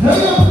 Hello.